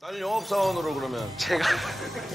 딸 영업사원으로 그러면 제가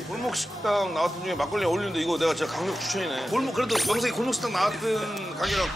골목 식당 나왔던 중에 막걸리 어울리는데 이거 내가 진짜 강력 추천이네. 골목 그래도 명색이 골목 식당 나왔던 가게랑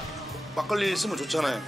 막걸리 쓰면 좋잖아요.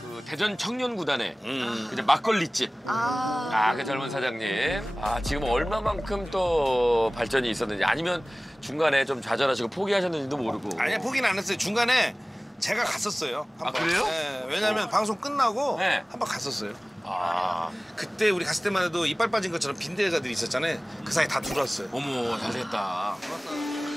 그 대전 청년구단에 음. 이제 막걸리집. 아, 아, 그 젊은 사장님. 아, 지금 얼마만큼 또 발전이 있었는지 아니면 중간에 좀 좌절하시고 포기하셨는지도 모르고. 아니야 포기는 안 했어요. 중간에 제가 갔었어요. 한 아, 번. 그래요? 네, 왜냐면 방송 끝나고 네. 한 번 갔었어요. 아, 그때 우리 갔을 때만 해도 이빨 빠진 것처럼 빈대 여자들이 있었잖아요. 그 사이 다 들어왔어요. 어머, 잘 됐다.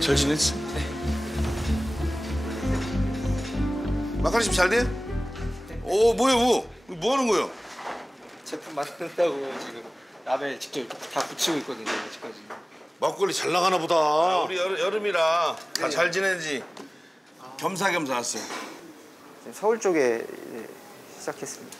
잘 지냈어? 네. 막걸리 집잘 돼? 오 뭐야 뭐? 뭐 하는 거예요? 제품 만든다고 지금 라벨 직접 다 붙이고 있거든요 아직까지. 막걸리 잘 나가나 보다. 우리 여름, 여름 이라 다 잘 지내지. 겸사겸사 왔어요. 서울 쪽에 시작했습니다.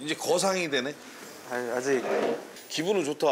이제 거상이 되네. 아, 아직 기분은 좋다.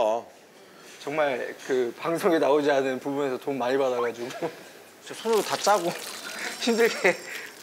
정말 그 방송에 나오지 않은 부분에서 돈 많이 받아가지고 저 손으로 다 짜고 힘들게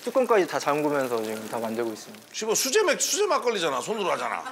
뚜껑까지 다 잠그면서 지금 다 만들고 있습니다. 씨발 수제 맥 수제 막걸리잖아. 손으로 하잖아.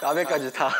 라벨까지 다 아,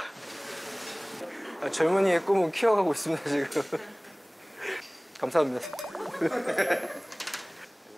젊은이의 꿈을 키워가고 있습니다 지금. 감사합니다.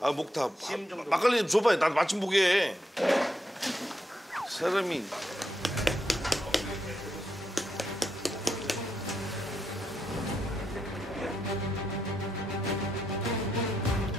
아 목탑. 막걸리 좀 줘봐요. 나 마침 보게. 사람이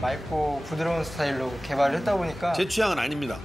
맑고 부드러운 스타일로 개발을 했다 보니까 제 취향은 아닙니다.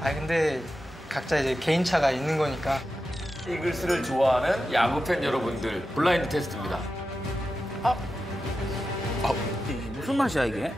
아 근데 각자 이제 개인차가 있는 거니까 이글스를 좋아하는 야구 팬 여러분들 블라인드 테스트입니다. 무슨 맛이야 이게?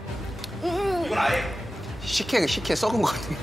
식혜 식혜 썩은 거 같은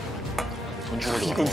돈 주고 이건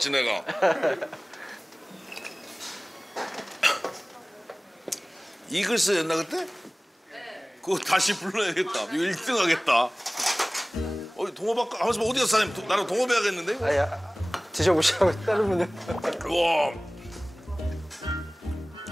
왔지 내가. 이글스 였나 그때? 네. 그거 다시 불러야겠다. 이거 1등 하겠다. 어, 동호박 하면서 어디 갔어 사장님? 도- 나랑 동호배 하겠는데? 아야 드셔보시라고 다른 분들 우와.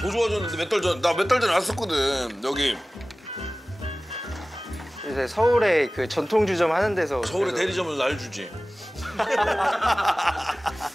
더 좋아졌는데 몇 달 전, 나 몇 달 전에 왔었거든. 여기 요새 서울에 그 전통 주점 하는 데서 서울에 대리점을 날 주지.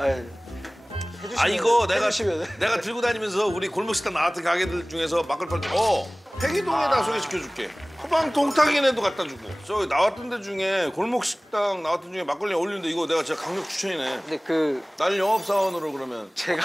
아, 아 이거 내가 해주시면 내가 들고 다니면서 우리 골목식당 나왔던 가게들 중에서 막걸 팔 때, 어 폐기동에다 소개시켜줄게. 호방 동탁이네도 갖다 주고. 저기 나왔던 데 중에 골목식당 나왔던 중에 막걸리 어울리는데 이거 내가 진짜 강력 추천이네. 근데 그 나는 영업사원으로 그러면 제가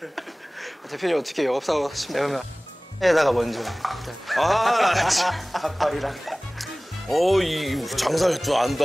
대표님 어떻게 영업사원 하시면 에다가 먼저 아, 나 참. 닭발이랑 어, 이 장사할 줄 안다.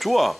좋아.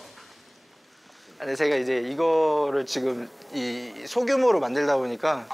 근데 제가 이제 이거를 지금 이 소규모로 만들다 보니까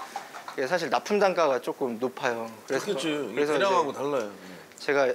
이게 사실 납품 단가가 조금 높아요. 그래서 그렇지. 그래서 대량하고 달라요. 제가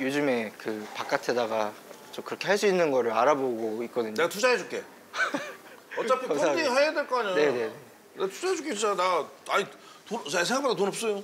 요즘에 그 바깥에다가 좀 그렇게 할 수 있는 거를 알아보고 있거든요. 내가 투자해줄게. 어차피. 펀딩 해야 될 거 아니야. 네네. 내가 투자해줄게 진짜 나 아니 돈 생각보다 돈 없어요.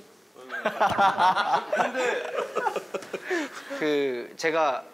그 제가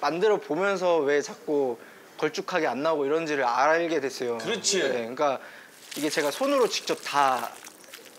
만들어 보면서 왜 자꾸 걸쭉하게 안 나오고 이런지를 알게 됐어요. 그렇지. 네, 그러니까 이게 제가 손으로 직접 다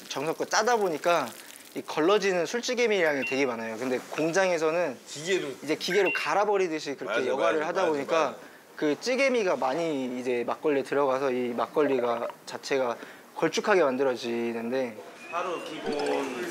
정성껏 짜다 보니까 이 걸러지는 술찌개미량이 되게 많아요. 근데 공장에서는 기계로 이제 기계로 갈아버리듯이 그렇게 맞아, 여과를 맞아, 하다 맞아, 보니까 맞아. 그 찌개미가 많이 이제 막걸리에 들어가서 이 막걸리가 자체가 걸쭉하게 만들어지는데 하루 기본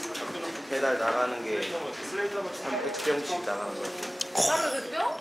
배달 나가는 게 한 100병씩 나가는 거예요.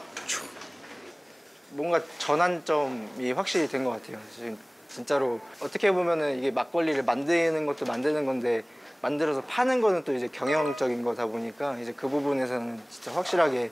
뭔가 전환점이 확실히 된 것 같아요. 지금 진짜로 어떻게 보면은 이게 막걸리를 만드는 것도 만드는 건데 만들어서 파는 거는 또 이제 경영적인 거다 보니까 이제 그 부분에서는 진짜 확실하게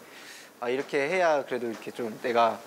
아 이렇게 해야 그래도 이렇게 좀 내가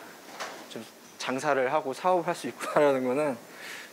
좀 장사를 하고 사업을 할 수 있구나라는 거는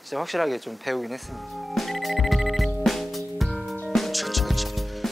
진짜 확실하게 좀 배우긴 했습니다. 차차차.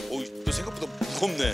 오, 너 생각보다 무겁네.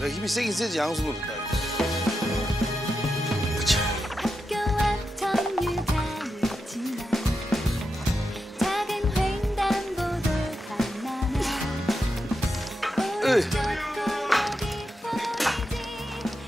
내가 힘이 세긴 세지 양손으로 다.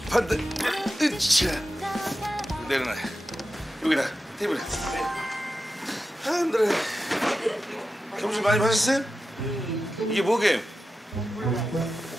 반대. 으치. 내려놔. 여기다. 테이블에. 아, 힘들어. 점심 많이 마셨어요? 이게 뭐게? 몰라요.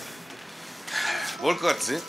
뭘 것 같지?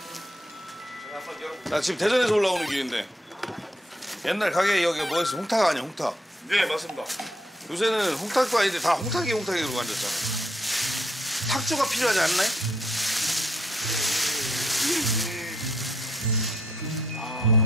나 지금 대전에서 올라오는 길인데 옛날 가게 여기가 뭐였어? 홍탁 아니야 홍탁? 네 맞습니다. 요새는 홍탁도 아닌데 다 홍탁이 홍탁이 그러고 앉았잖아. 탁주가 필요하지 않나요?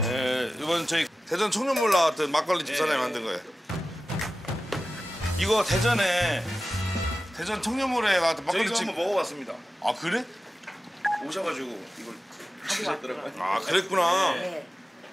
예, 이번 저희 대전 청년몰 나왔던 막걸리 집 사람이 만든 거예요. 이거 대전에 대전 청년몰에 나왔던 막걸리 저희가 집. 한번 먹어봤습니다. 아 그래? 오셔가지고 이걸 주셨더라고요. 아 그랬구나. 네.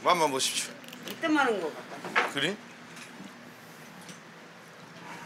맛만 보십시오. 이때만한 거 같다. 그래?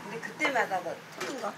근데 그때마다 더 틀린가?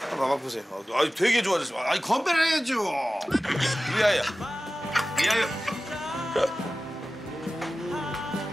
한번 맛보세요. 어, 아니 되게 좋아졌어. 아니 건배를 해야죠. 위하여. 위하여.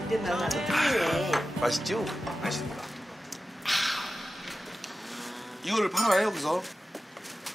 그때마다 더 틀리네. 맛있죠? 맛있습니다. 이거를 팔아요 여기서?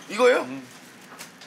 이거요?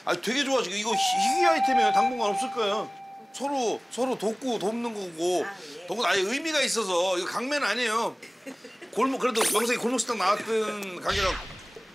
아 되게 좋아지고 이거 희- 희귀 아이템이에요. 당분간 없을 거예요. 서로 서로 돕고 돕는 거고 아, 예. 돕고 아예 의미가 있어서 이거 강매는 아니에요. 골목 그래도 명색이 골목식당 나왔던 가게랑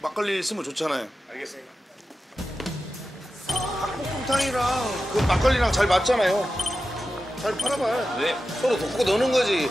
막걸리 쓰면 좋잖아요. 알겠습니다. 닭볶음탕이랑 그 막걸리랑 잘 맞잖아요. 잘 팔아봐요. 네. 서로 돕고 노는 거지.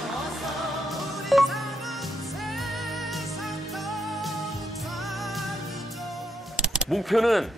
목표는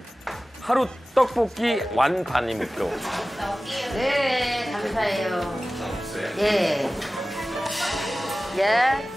하루 떡볶이 완반이 목표. 네, 감사해요. 예. 예.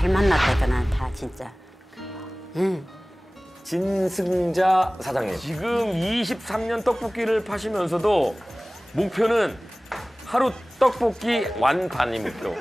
잘 만났다, 그나 다 진짜. 응. 진승자 사장님. 지금 23년 떡볶이를 파시면서도 목표는 하루 떡볶이 완반이 목표.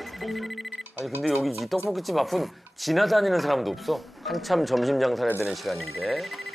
아니 근데 여기 이 떡볶이집 앞은 지나다니는 사람도 없어. 한참 점심 장사를 해야 되는 시간인데.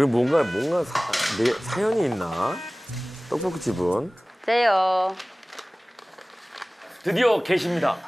저기 뭔가 뭔가 사, 내, 사연이 있나? 떡볶이 집은 세요. 드디어 개시입니다.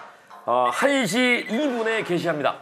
아, 1시 2분에 개시합니다.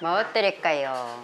뭐 어떠릴까요?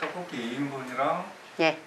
떡볶이 2인분이랑 예.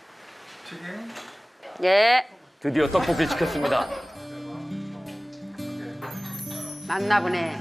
튀김 예. 드디어 떡볶이 시켰습니다. 맞나 보네.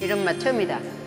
이런 맛 처음이다.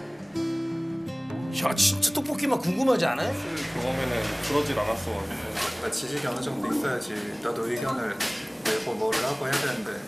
야 진짜 떡볶이만 궁금하지 않아요? 경험에는 그러질 않았어가지고 그러니까 지식이 어느 정도 있어야지 나도 의견을 내고 뭐를 하고 해야 되는데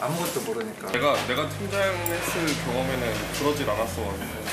아무것도 모르니까. 내가 내가 팀장했을 경험에는 그러질 않았어가지고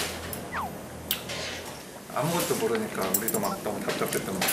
아무것도 모르니까 우리도 막 너무 답답했던 거.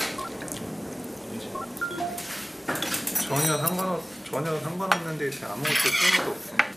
전혀 상관없 전혀 상관없는 데 있어 아무것도 쓸모도 없어 좀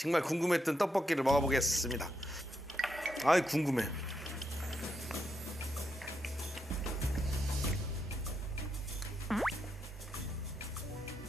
정말 궁금했던 떡볶이를 먹어보겠습니다. 아이 궁금해.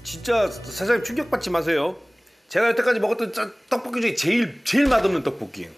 진짜 사장님 충격받지 마세요. 제가 여태까지 먹었던 짜- 떡볶이 중에 제일 제일 맛없는 떡볶이에요.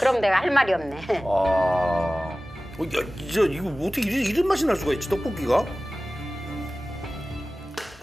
그럼 내가 할 말이 없네. 아, 어, 야, 저 이거 어떻게 이런, 이런 맛이 날 수가 있지 떡볶이가?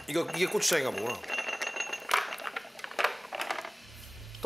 이거 이게 고추장인가 보구나.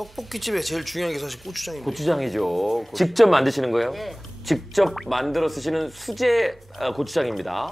떡볶이 집에 제일 중요한 게 사실 고추장입니다. 고추장이죠. 직접 만드시는 거예요? 예. 직접 만들어 쓰시는 수제 아, 고추장입니다.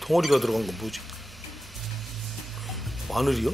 덩어리가 들어간 건 뭐지? 마늘이요?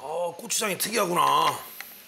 아 고추장이 특이하구나.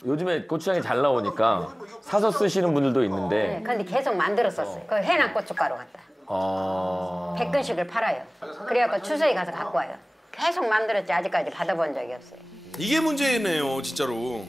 요즘에 고추장이 잘 나오니까 사서 쓰시는 분들도 네, 있는데 근데 계속 만들었었어요. 그 해남 고춧가루 갖다. 어... 100근씩을 팔아요. 그래갖고 추석에 가서 갖고 와요. 계속 만들었지 아직까지 받아본 적이 없어요. 이게 문제네요, 진짜로.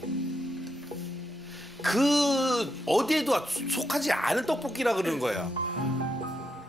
그 어디에도 속하지 않은 떡볶이라 그러는 거야.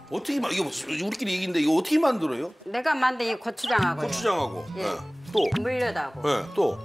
어떻게 막 이거 우리끼리 얘기인데 이거 어떻게 만들어요? 내가 만든 이 고추장하고요. 고추장하고. 예. 예. 또. 물엿하고 예. 또.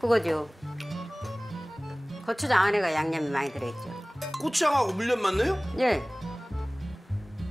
그거죠. 고추장 안에가 양념이 많이 들어있죠. 고추장하고 물엿만 넣어요? 예,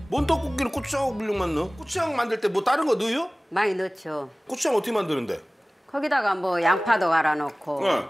뭔 떡볶이를 고추장하고 물엿만 넣어? 고추장 만들 때 뭐 다른 거 넣어요? 많이 넣죠. 고추장 어떻게 만드는데? 거기다가 뭐 양파도 갈아 넣고 응.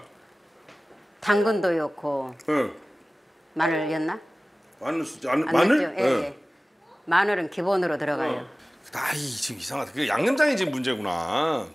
당근도 넣고 응. 마늘였나? 마늘 쓰지 않안 마늘? 넣죠? 예, 예. 마늘은 기본으로 들어가요. 아이 지금 이상하다. 그 양념장이 지금 문제구나.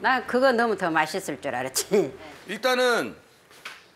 난 그거 넣으면 더 맛있을 줄 알았지. 일단은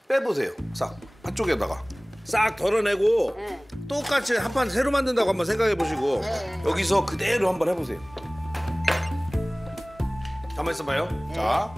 빼보세요. 싹 한쪽에다가 싹 덜어내고 네. 똑같이 한 판 새로 만든다고 한번 생각해 보시고 네. 여기서 그대로 한번 해보세요. 가만 있어봐요. 자,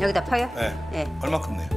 여기다 파요? 네. 예, 얼마큼 내요?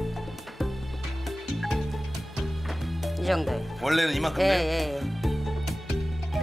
이 정도요. 원래는 이만큼 예, 내요. 예,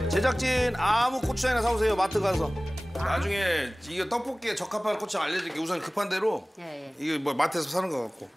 예. 제작진 아무 고추장이나 사오세요 마트 가서. 나중에 이게 떡볶이에 적합한 고추장 알려드릴게요. 우선 급한 대로 예, 예. 이게 뭐 마트에서 사는 거 같고.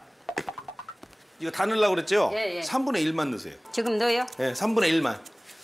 이거 다 넣으려고 그랬죠? 예, 예. 3분의 1만 넣으세요. 지금 넣어요? 네, 3분의 1만.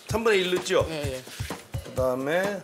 3분의 1 넣죠? 예, 예. 그다음에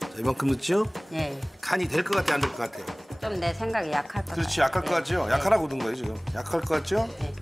자, 이만큼 넣죠? 예. 간이 될 것 같아 안 될 것 같아? 좀 내 생각이 약할 것 그렇지 같아요. 약할 것 같죠? 약하라고 둔 거예요 지금. 약할 것 같죠? 네.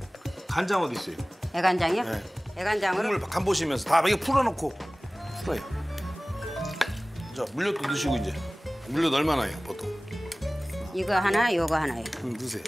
간장 어디 있어요? 애간장이요? 네. 애간장으로? 국물 간 보시면서 다 이거 풀어놓고 풀어요. 자 물엿도 넣으시고 이제 물엿 얼마나 해요 보통? 이거 하나, 요거 하나요. 음, 넣으세요.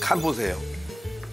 간 보세요.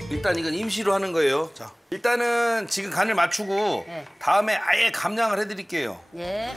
일단 이건 임시로 하는 거예요. 자 일단은 지금 간을 맞추고 네. 다음에 아예 감량을 해드릴게요. 예.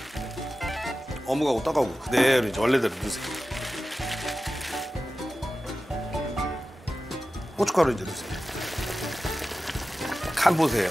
어묵하고 떡하고 그대로 이제 원래대로 넣으세요. 고춧가루 이제 넣으세요. 간 보세요.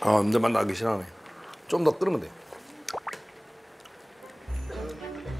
아, 근데 맛 나기 싫어하네. 좀 더 끓으면 돼요.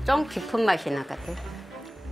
좀 깊은 맛이 날것 같아요.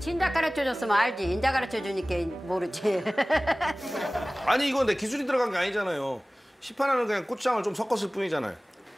진작 가르쳐 줬으면 알지. 인자 가르쳐 주니까 모르지. 아니 이건 내 기술이 들어간 게 아니잖아요. 시판하는 그냥 고추장을 좀 섞었을 뿐이잖아요.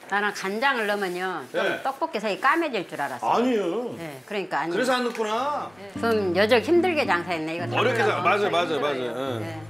나는 간장을 넣으면요. 좀 네. 떡볶이 색이 까매질 줄 알았어요. 아니에요. 네, 그러니까 아니. 그래서 안 넣구나. 좀 여적 힘들게 장사했네. 이거 어렵게 담으려고 장- 맞아요, 맞아요. 맞아요. 예. 네,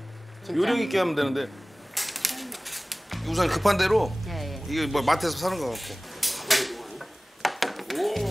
진짜. 요령 있게 하면 되는데 우선 급한 대로 예, 예. 이게 뭐 마트에서 사는 거 같고. 맛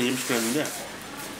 술 예임 시켰는데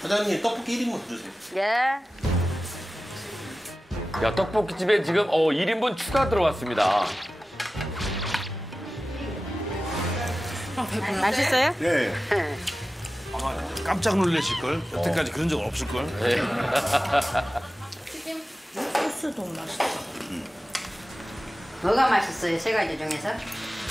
사장님 떡볶이 1인분 더 주세요. 예. 야 떡볶이집에 지금 어 1인분 추가 들어왔습니다. 맛있어요? 네. 깜짝 놀라실 걸. 여태까지 그런 적 없을 걸. 네. 소스도 맛있어. 뭐가 맛있어요? 세 가지 중에서?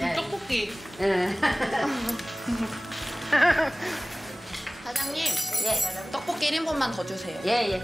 네. 떡볶이. 예. 예. 떡볶이 1인분만 더 주세요. 예, 예.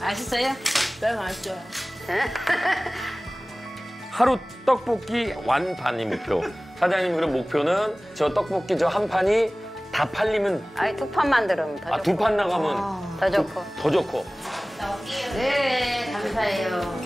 맛있어요? 네, 맛있어요. 하루 떡볶이 완판이 목표. 사장님 그럼 목표는 저 떡볶이 저 한 판이 다 팔리면 아이, 두판 만들면 더아두 좋고. 판 나가면 더 좋고. 더 좋고. 네, 감사해요.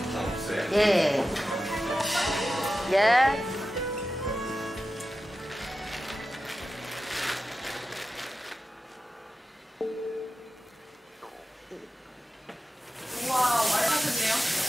예. 예.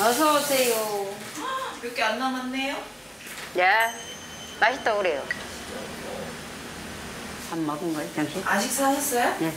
어서 오세요. 몇 개 안 남았네요. 예. 맛있다 그래요. 밥 먹은 거예요? 아? 예.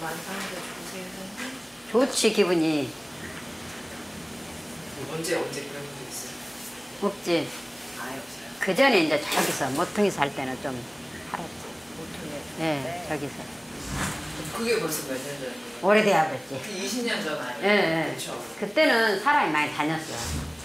많이 사는데 좋으세요. 좋지, 기분이. 언제, 언제 그런 적 있어요? 없지. 아예 없어요. 그 전에 이제 저기서 모퉁이 살 때는 좀 팔았지. 보통에. 예, 저기서. 그게 벌써 몇 년 전이에요? 오래돼야 됐지. 20년 전 아니에요? 예, 예. 그렇죠. 그때는 사람이 많이 다녔어.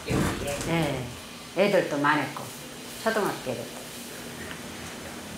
여기에. 예. 애들도 많았고. 초등학교 애들.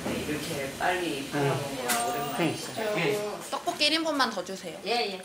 네, 이렇게 빨리 팔아먹는 거 오랜만에. 그러니까. 예. 떡볶이 1인분만 더 주세요. 예, 예.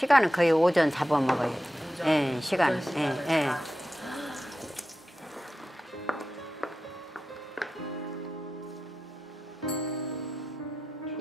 시간은 거의 오전 잡아먹어요. 예, 시간. 예, 예.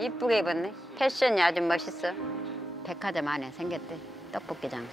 이쁘게 입었네. 패션이 아주 멋있어. 백화점 안에 생겼대. 떡볶이 장사.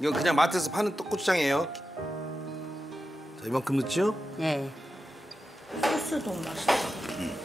이건 그냥 마트에서 파는 떡고추장이에요. 자, 이만큼 넣지요? 예. 소스도 맛있다. 음,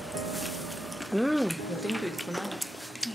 오뎅도 있구나.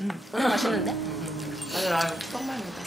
음, 맛있는데? 맞아, 나 떡말입니다.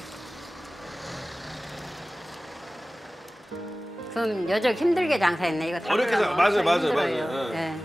그럼 여적 힘들게 장사했네. 이거 다 어렵게 장- 맞아요, 맞아요. 맞아요. 예.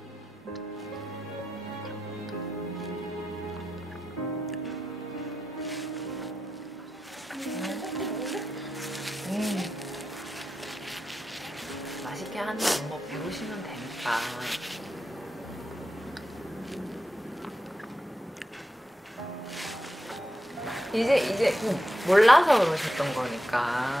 몰라서 그러셨던 거니까.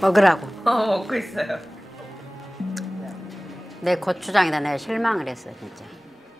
먹으라고. 어, 먹고 있어요. 내 고추장에다 내가 실망을 했어 진짜.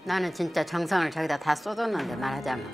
나는 진짜 정성을 저기다 다 쏟았는데 말하자면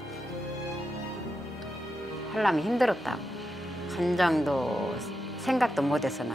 하려면 힘들었다고. 간장도 생각도 못해서 나.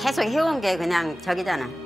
계속 해온 게 그냥 저기잖아.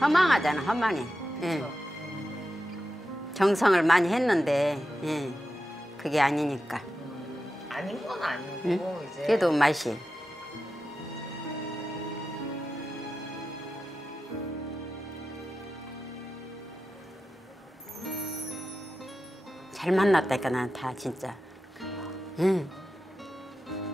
허망하잖아 허망해. 예. 정성을 많이 했는데 예. 그게 아니니까. 아닌 건 아니고 응? 이제. 그래도 맛이. 잘 만났다니까 난 다 진짜. 응.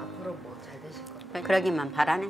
앞으로 뭐 잘 되실 것 그러기만 바라네.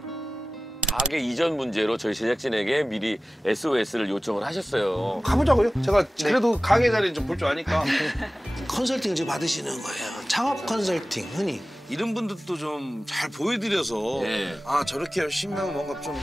가게 이전 문제로 저희 제작진에게 미리 SOS를 요청을 하셨어요. 가보자고요. 제가 그래도 가게 자리 좀 볼 줄 아니까. 컨설팅 지금 받으시는 거예요. 창업 컨설팅 흔히. 이런 분들도 좀 잘 보여드려서 네. 아 저렇게 열심히 하면 뭔가 좀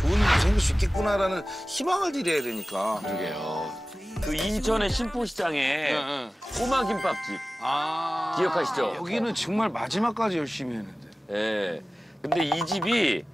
좋은 일이 생길 수 있겠구나라는 희망을 드려야 되니까. 그러게요. 그 인천의 신포시장에 응. 꼬마 김밥집 아 기억하시죠? 여기는 정말 마지막까지 열심히 했는데. 예. 근데 이 집이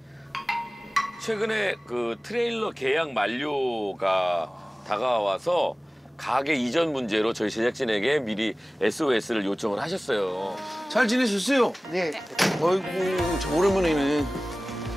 최근에 그 트레일러 계약 만료가 다가와서 가게 이전 문제로 저희 제작진에게 미리 SOS를 요청을 하셨어요. 잘 지내셨어요? 네, 아이고 저 오랜만이네.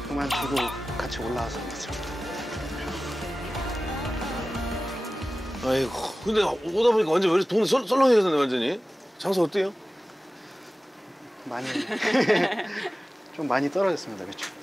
그만 두고 같이 올라와서 있죠. 아이고 근데 오다 보니까 완전 왜 이렇게 동네 썰, 썰렁해졌네 완전히. 장사 어때요? 많이 좀 많이 떨어졌습니다, 그렇죠.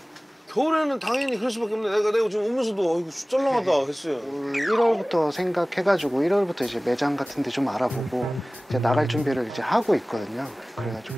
겨울에는 당연히 그럴 수밖에 없네. 내가 내가 지금 오면서도 아이고 썰렁하다 했어요. 올 1월부터 생각해가지고 1월부터 이제 매장 같은데 좀 알아보고 이제 나갈 준비를 이제 하고 있거든요. 그래가지고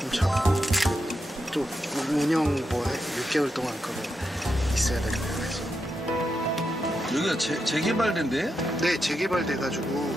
좀 잡고 또 운영 뭐 6개월 동안 그거 있어야 되는 거예요. 여기가 재, 재개발된데? 네 재개발돼가지고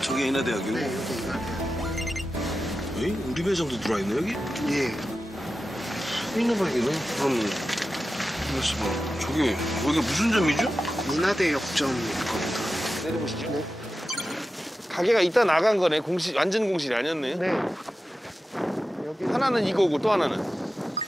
저기 인하대학이고. 네 여기 이거 에이? 우리 배정도 들어와 있네 여기? 예 인하대학이네. 그럼 그래서 뭐 저기 여기 무슨 점이죠? 인하대 역점일 겁니다. 내려보시죠. 네. 가게가 이따 나간 거네. 공실 완전 공실이 아니었네. 네. 여기 하나는 이거고 또 하나는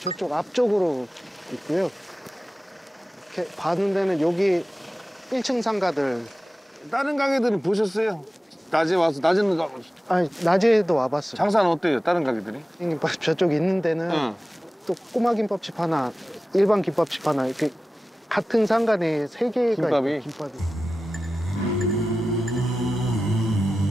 저쪽 앞쪽으로 있고요. 이렇게 봐는 데는 여기 1층 상가들 다른 가게들은 보셨어요? 낮에 와서 낮에는 가... 아니 낮에도 와봤어요. 장사는 어때요? 다른 가게들이? 김밥 저쪽 있는 데는 응. 또 꼬마 김밥집 하나, 일반 김밥집 하나 이렇게 같은 상가 내에 세 개가 김밥이? 있고, 김밥이.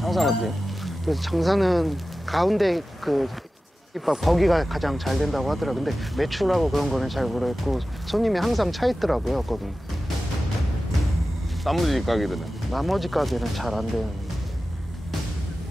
장사는 어때요? 그래서 장사는 가운데 그 김밥 거기가 가장 잘 된다고 하더라고요. 근데 매출하고 그런 거는 잘 모르겠고 손님이 항상 차 있더라고요. 거기. 나머지 가게들은? 나머지 가게는 잘 안 되는.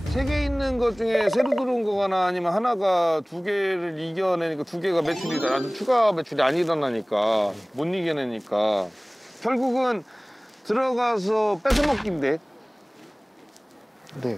세 개 있는 것 중에 새로 들어온 거거나 아니면 하나가 두 개를 이겨내니까 두 개가 매출이 아주 추가 매출이 안 일어나니까 못 이겨내니까 결국은 들어가서 뺏어먹기인데 네.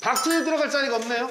닥트에 들어갈 자리가 없네요.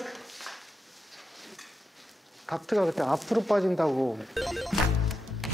닥트가 그때 앞으로 빠진다고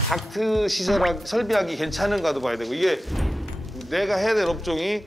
닥트 시설하 설비하기 괜찮은가도 봐야 되고 이게 내가 해야 될 업종이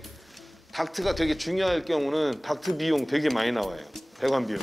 닥트가 되게 중요할 경우는 닥트 비용 되게 많이 나와요. 배관 비용.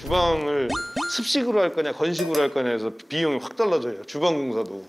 주방을 습식으로 할 거냐 건식으로 할 거냐 해서 비용이 확 달라져요. 주방 공사도.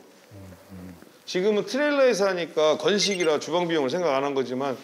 지금은 트레일러에서 하니까 건식이라 주방 비용을 생각 안 한 거지만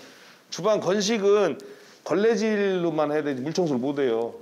주방 건식은 걸레질로만 해야 되지 물청소를 못 해요.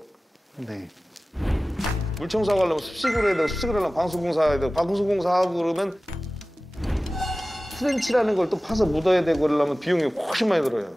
네. 물청소하고 하려면 습식으로 해야 되고 습식으로 하려면 방수공사 해야 되고 방수공사 하고 그러면 trench라는 걸 또 파서 묻어야 되고 그러려면 비용이 훨씬 많이 들어요.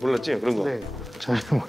몰랐지 그런 거? 네. 전혀 몰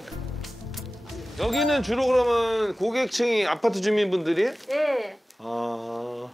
여기는 주로 그러면 고객층이 아파트 주민분들이? 예, 아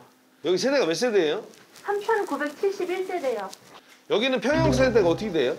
여기 세대가 몇 세대예요? 3,971세대요. 여기는 평형 세대가 어떻게 돼요?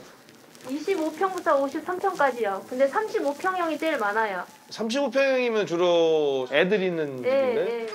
25평부터 53평까지요. 근데 35평형이 제일 많아요. 35평이면 주로 애들 있는 집인데? 예, 예.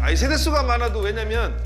아니 세대 수가 많아도 왜냐면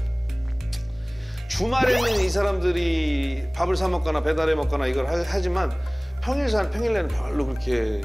주말에는 이 사람들이 밥을 사 먹거나 배달해 먹거나 이걸 하, 하지만 평일 산 평일에는 별로 그렇게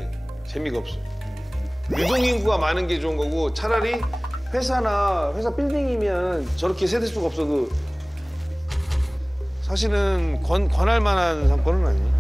재미가 없어요. 유동 인구가 많은 게 좋은 거고 차라리 회사나 회사 빌딩이면 저렇게 세대 수가 없어도 사실은 권, 권할 만한 상권은 아니에요.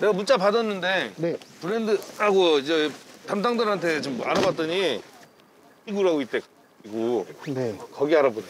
내가 문자 받았는데 네. 브랜드하고 이제 담당들한테 좀 알아봤더니 이구라고 있대. 이구. 네. 거기 알아보래.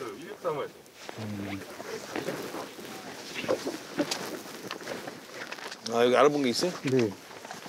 아 여기 알아본 게 있어요? 네.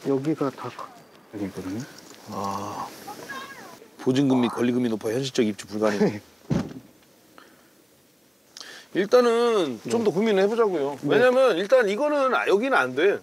여기가 다 여기 있거든요. 아 보증금 및 권리금이 높아 현실적 입주 불가능. 일단은 좀 더 고민을 해보자고요. 왜냐면 일단 이거는 아, 여기는 안 돼.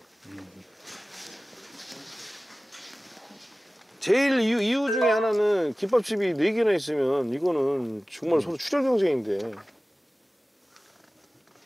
제일 이유, 이유 중에 하나는 김밥집이 네 개나 있으면 이거는 정말 서로 출혈 경쟁인데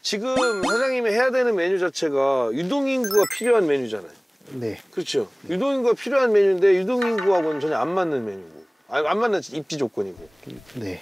지금 사장님이 해야 되는 메뉴 자체가 유동인구가 필요한 메뉴잖아요. 네. 그렇죠. 유동인구가 필요한 메뉴인데 유동인구하고는 전혀 안 맞는 메뉴고 아, 안 맞는 입지 조건이고 네.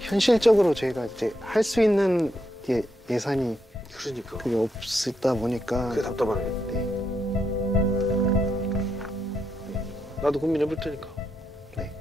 현실적으로 저희가 이제 할 수 있는 예, 예산이 그러니까 그게 없다 보니까 그게 답답하네. 네. 나도 고민해 볼 테니까. 네.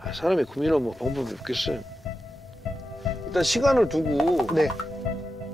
아, 사람이 고민하면 뭐 방법이 없겠어요. 일단 시간을 두고 네.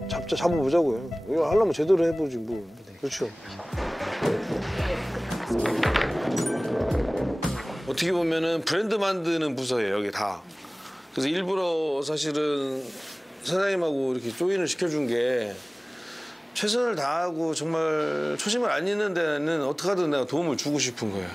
잡자 잡아보자고요. 이거 하려면 제대로 해보지 뭐. 그렇죠. 어떻게 보면은 브랜드 만드는 부서예요 여기 다. 그래서 일부러 사실은 사장님하고 이렇게 조인을 시켜준 게 최선을 다하고 정말 초심을 안 잃는 데는 어떻게 하든 내가 도움을 주고 싶은 거예요.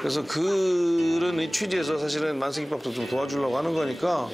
그래서 그런 이 취지에서 사실은 만세기밥도 좀 도와주려고 하는 거니까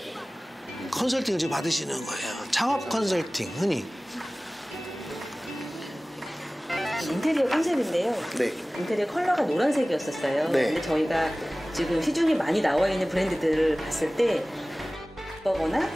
컨설팅을 지금 받으시는 거예요. 창업 컨설팅 흔히. 인테리어 컨셉인데요. 네. 인테리어 컬러가 노란색이었었어요. 네. 근데 저희가 지금 시중에 많이 나와 있는 브랜드들을 봤을 때 버거나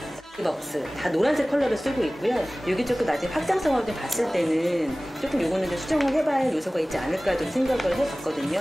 벅스 다 노란색 컬러를 쓰고 있고요. 여기 조금 나중에 확장성을 좀 봤을 때는 조금 요거는 좀 수정을 해봐야 할 요소가 있지 않을까 좀 생각을 해봤거든요.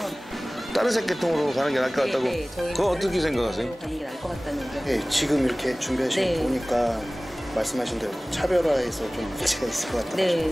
다른 색계통으로 가는 게 나을 것 같다고. 네, 네, 그거 어떻게 생각하세요? 가는 게 나을 것 같다는 의견. 네, 지금 이렇게 준비하신 네. 거 보니까 말씀하신 대로 차별화해서 좀 문제가 있을 것 같아요. 네.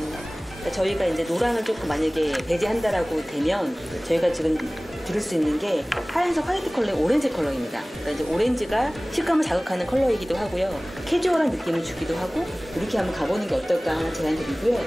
그러니까 저희가 이제 노랑을 조금 만약에 배제한다라고 되면 저희가 지금 부를 수 있는 게 하얀색 화이트 컬러의 오렌지 컬러입니다. 그러니까 이제 오렌지가 식감을 자극하는 컬러이기도 하고요. 캐주얼한 느낌을 주기도 하고 이렇게 한번 가보는 게 어떨까 하는 제안 드리고요.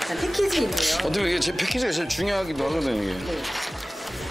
일단 패키지인데요. 어떻게 이게 제 패키지가 제일 중요하기도 하거든요 이게. 네.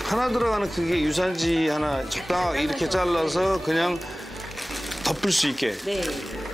하나 들어가는 그게 유산지 하나 적당하게 이렇게 잘라서 그냥 덮을 수 있게. 네. 네.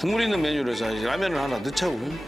국물 있는 메뉴로 해서 이제 라면을 하나 넣자고요.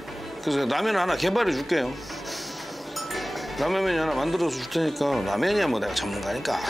그래서 라면을 하나 개발해 줄게요. 라면 메뉴 하나 만들어서 줄 테니까 라면이야 뭐 내가 전문가니까.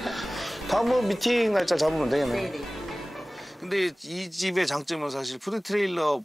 다음 뭐 미팅 날짜 잡으면 되겠네. 네. 근데 이 집의 장점은 사실 푸드 트레일러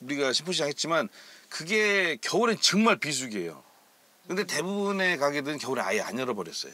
우리가 시포시장 했지만 그게 겨울엔 정말 비수기예요. 근데 대부분의 가게들은 겨울에 아예 안 열어버렸어요.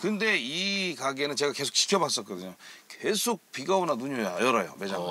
근데 이 가게는 제가 계속 지켜봤었거든요. 계속 비가 오나 눈이 오나 열어요 매장을.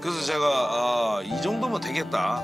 그래서 제가 아, 이 정도면 되겠다.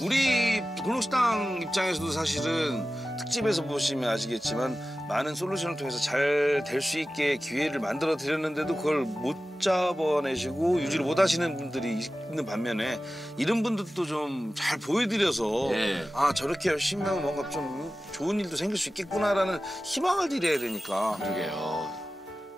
우리 골목식당 입장에서도 사실은 특집에서 보시면 아시겠지만 많은 솔루션을 통해서 잘 될 수 있게 기회를 만들어 드렸는데도 그걸 못 잡아내시고 유지를 못 하시는 분들이 있는 반면에 이런 분들도 좀 잘 보여드려서 예. 아 저렇게 열심히 하면 뭔가 좀 좋은 일도 생길 수 있겠구나라는 희망을 드려야 되니까 그러게요.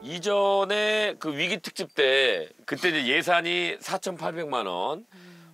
이전에 그 위기 특집 때 그때 이제 예산이 4,800만 원,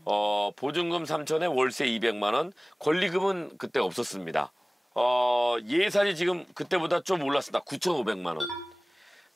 어 보증금 3천에 월세 200만 원, 권리금은 그때 없었습니다. 어 예산이 지금 그때보다 좀 올랐습니다. 9,500만 원.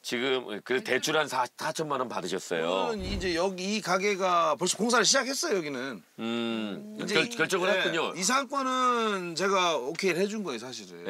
지금 그 대출 한 4, 4천만 원 받으셨어요. 저는 이제 여기 이 가게가 벌써 공사를 시작했어요 여기는. 음, 이제 결, 이- 결정을 네, 했군요. 이 상권은 제가 오케이를 해준 거예요 사실은.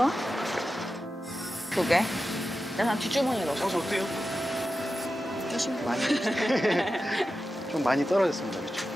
네. 와. 두 개. 내가 뒷주머니에 넣어. 장수 어때요? 조심. 많이 좀 많이 떨어졌습니다. 그렇죠?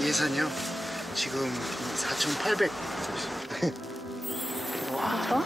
예산이요? 지금 4,800. 와.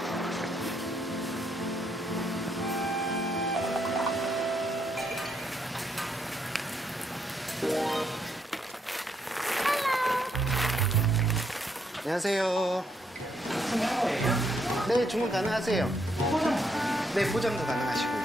안녕하세요. 네, 주문 가능하세요. 네, 포장도 가능하시고요.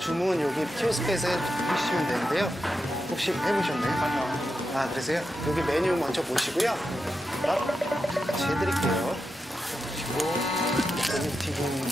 주문 여기 키오스크에서 해주시면 되는데요. 혹시 해보셨나요? 아, 그러세요? 여기 메뉴 먼저 보시고요. 밥 같이 해드릴게요. 그리고 고기튀김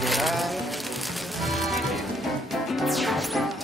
두개랑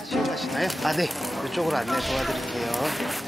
시원하시나요? 아, 네. 이쪽으로 안내 도와드릴게요.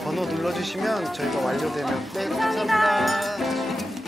번호 눌러주시면 저희가 완료되면 네, 감사합니다.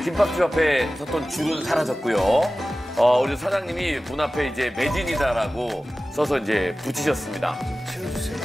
김밥집 앞에 섰던 줄은 사라졌고요. 어, 우리 사장님이 문 앞에 이제 매진이다라고 써서 이제 붙이셨습니다. 채워주세요.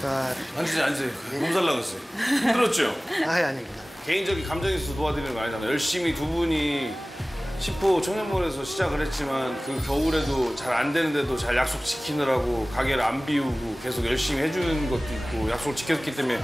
자, 앉으세요 앉으세요. 몸살 나갔어요. 힘들었죠? 아예 아닙니다. 개인적인 감정이 있어서 도와드리는 거 아니잖아요. 열심히 두 분이 10호 청년몰에서 시작을 했지만 그 겨울에도 잘 안 되는데도 잘 약속 지키느라고 가게를 안 비우고 계속 열심히 해주는 것도 있고 약속을 지켰기 때문에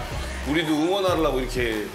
우리도 응원하려고 이렇게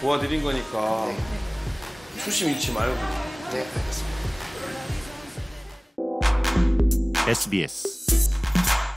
도와드린 거니까 초심 잃지 말고. 네, 알겠습니다. SBS